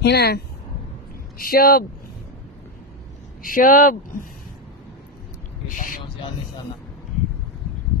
Hina. Shob. Shob.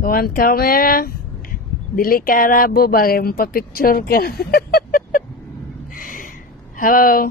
One camera. Dili ka rabo bagay mo pa-picture ka. Hello.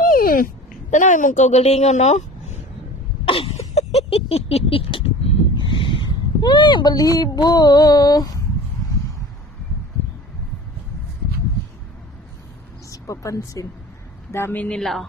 Hmm. Tanawin mong kaugalingon, no? Ay, balibo. Sa papansin. Dami nila, oh.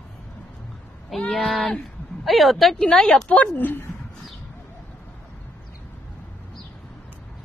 Ayan. Ay, oh, tart kinaya po.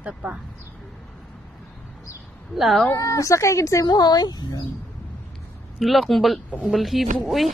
Ito pa. Wala, oh. masakay gid sa mo, oy. Wala, kung bal balhibo, oy.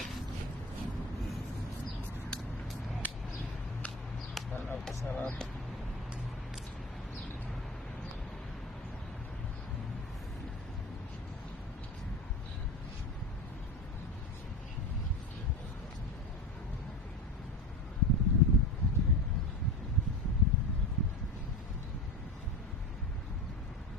Sarap,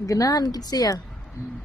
Ganahan gid siya. Hmm.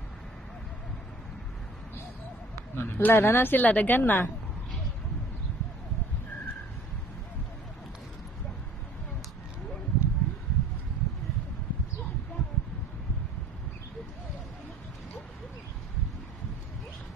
Nani? Wala na na sila, dagan na.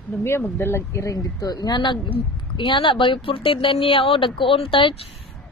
Dami magdalag iring dito. Nga nag nga na bayo purtid na niya o dagkoon touch.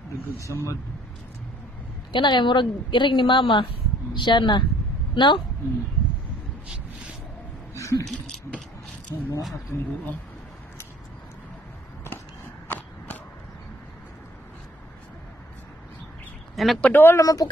Dugog samad. Kana kay murag iring ni mama. Siya na. No? Hmm. Ano atong aku Na nagpaduol naman po